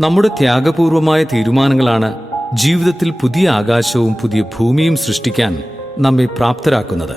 നമ്മുടെ ത്യാഗപൂർവമായ തീരുമാനങ്ങളാണ് ജീവിതത്തിൽ പുതിയ ആകാശവും പുതിയ ഭൂമിയും സൃഷ്ടിക്കാൻ നമ്മെ പ്രാപ്തരാക്കുന്നത്.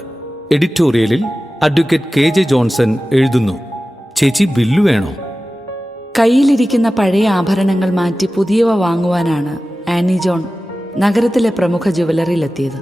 എഡിറ്റോറിയലിൽ അഡ്വക്കേറ്റ് കെ ജെ ജോൺസൺ എഴുതുന്നു ചേച്ചി ബില്ലു വേണോ? കയ്യിലിരിക്കുന്ന പഴയ ആഭരണങ്ങൾ മാറ്റി പുതിയവ വാങ്ങുവാനാണ് ആനി ജോൺ നഗരത്തിലെ പ്രമുഖ ജുവലറിയിലെത്തിയത്.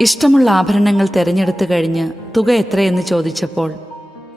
ഇഷ്ടമുള്ള ആഭരണങ്ങൾ തിരഞ്ഞെടുത്തു കഴിഞ്ഞ് തുക എത്രയെന്ന് ചോദിച്ചപ്പോൾ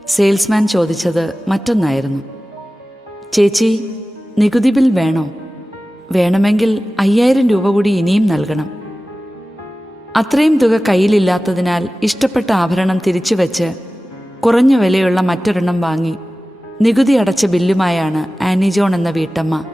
സെയിൽസ്മാൻ ചോദിച്ചത് മറ്റൊന്നായിരുന്നു. ചേച്ചി നികുതി ബിൽ വേണോ? വേണമെങ്കിൽ അയ്യായിരം രൂപ കൂടി ഇനിയും നൽകണം. അത്രയും തുക കയ്യിലില്ലാത്തതിനാൽ ഇഷ്ടപ്പെട്ട ആഭരണം തിരിച്ചു തിരിച്ചുവെച്ച് കുറഞ്ഞ വിലയുള്ള മറ്റൊരെണ്ണം വാങ്ങി നികുതി അടച്ച ബില്ലുമായാണ് ആനി ജോൺ എന്ന വീട്ടമ്മ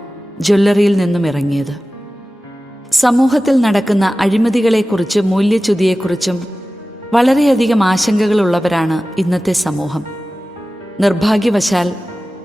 ജ്വല്ലറിയിൽ നിന്നും ഇറങ്ങിയത്. സമൂഹത്തിൽ നടക്കുന്ന അഴിമതികളെക്കുറിച്ചും മൂല്യച്യുതിയെക്കുറിച്ചും വളരെയധികം ആശങ്കകളുള്ളവരാണ് ഇന്നത്തെ സമൂഹം. നിർഭാഗ്യവശാൽ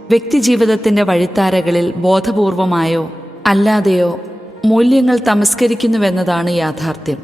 വ്യക്തിജീവിതത്തിന്റെ വഴിത്താരകളിൽ ബോധപൂർവമായോ അല്ലാതെയോ മൂല്യങ്ങൾ തമസ്കരിക്കുന്നുവെന്നതാണ് യാഥാർത്ഥ്യം.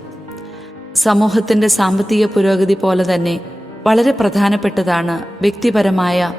സമൂഹത്തിന്റെ സാമ്പത്തിക പുരോഗതി പോലെ തന്നെ വളരെ പ്രധാനപ്പെട്ടതാണ് വ്യക്തിപരമായ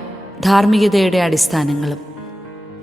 ധാർമ്മികതയുടെ അടിസ്ഥാനങ്ങളും.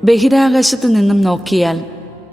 ബഹിരാകാശത്തു നിന്നും നോക്കിയാൽ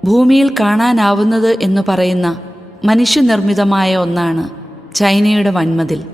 ഭൂമിയിൽ കാണാനാവുന്നത് എന്ന് പറയുന്ന മനുഷ്യനിർമ്മിതമായ ഒന്നാണ് ചൈനയുടെ വൻമതിൽ.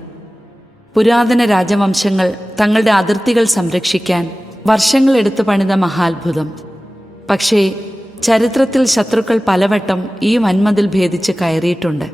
പുരാതന രാജവംശങ്ങൾ തങ്ങളുടെ അതിർത്തികൾ സംരക്ഷിക്കാൻ വർഷങ്ങളെടുത്ത് പണിത മഹാത്ഭുതം. പക്ഷേ ചരിത്രത്തിൽ ശത്രുക്കൾ പലവട്ടം ഈ വൻമതിൽ ഭേദിച്ച് കയറിയിട്ടുണ്ട്.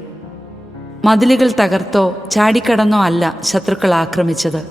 മതിലുകൾ തകർത്തോ ചാടിക്കടന്നോ അല്ല ശത്രുക്കൾ ആക്രമിച്ചത്.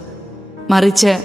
മറിച്ച്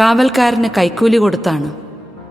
കാവൽക്കാരന് കൈക്കൂലി കൊടുത്താണ്.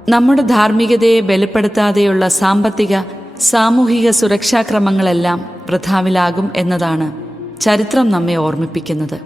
നമ്മുടെ ധാർമ്മികതയെ ബലപ്പെടുത്താതെയുള്ള സാമ്പത്തിക സാമൂഹിക സുരക്ഷാക്രമങ്ങളെല്ലാം വൃഥാവിലാകും എന്നതാണ് ചരിത്രം നമ്മെ ഓർമ്മിപ്പിക്കുന്നത്.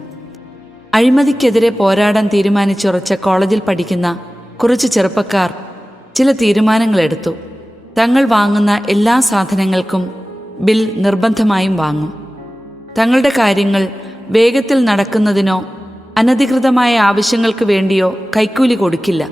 അഴിമതിക്കെതിരെ പോരാടാൻ തീരുമാനിച്ചുറച്ച കോളേജിൽ പഠിക്കുന്ന കുറച്ച് ചെറുപ്പക്കാർ ചില തീരുമാനങ്ങൾ എടുത്തു തങ്ങൾ വാങ്ങുന്ന എല്ലാ സാധനങ്ങൾക്കും ബിൽ നിർബന്ധമായും വാങ്ങും. തങ്ങളുടെ കാര്യങ്ങൾ വേഗത്തിൽ നടക്കുന്നതിനോ അനധികൃതമായ ആവശ്യങ്ങൾക്ക് വേണ്ടിയോ കൈക്കൂലി കൊടുക്കില്ല.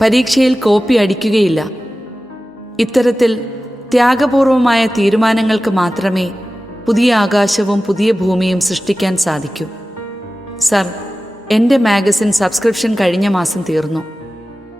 പരീക്ഷയിൽ കോപ്പി അടിക്കുകയില്ല. ഇത്തരത്തിൽ ത്യാഗപൂർവമായ തീരുമാനങ്ങൾക്ക് മാത്രമേ പുതിയ ആകാശവും പുതിയ ഭൂമിയും സൃഷ്ടിക്കാൻ സാധിക്കൂ. സർ എന്റെ മാഗസിൻ സബ്സ്ക്രിപ്ഷൻ കഴിഞ്ഞ മാസം തീർന്നു.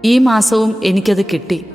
ഈ മാസവും എനിക്കത് കിട്ടി.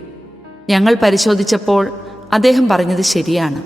ഞങ്ങൾ പരിശോധിച്ചപ്പോൾ അദ്ദേഹം പറഞ്ഞത് ശരിയാണ്.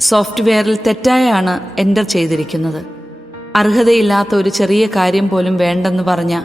സോഫ്റ്റ്വെയറിൽ തെറ്റായാണ് എന്റർ ചെയ്തിരിക്കുന്നത്. അർഹതയില്ലാത്ത ഒരു ചെറിയ കാര്യം പോലും വേണ്ടെന്ന് പറഞ്ഞ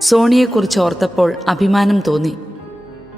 സോണിയെക്കുറിച്ച് ഓർത്തപ്പോൾ അഭിമാനം തോന്നി.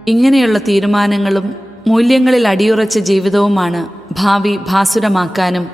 ഇങ്ങനെയുള്ള തീരുമാനങ്ങളും മൂല്യങ്ങളിൽ അടിയുറച്ച ജീവിതവുമാണ് ഭാവി ഭാസുരമാക്കാനും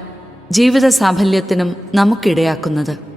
ജീവിത സാഫല്യത്തിനും നമുക്കിടയാക്കുന്നത്.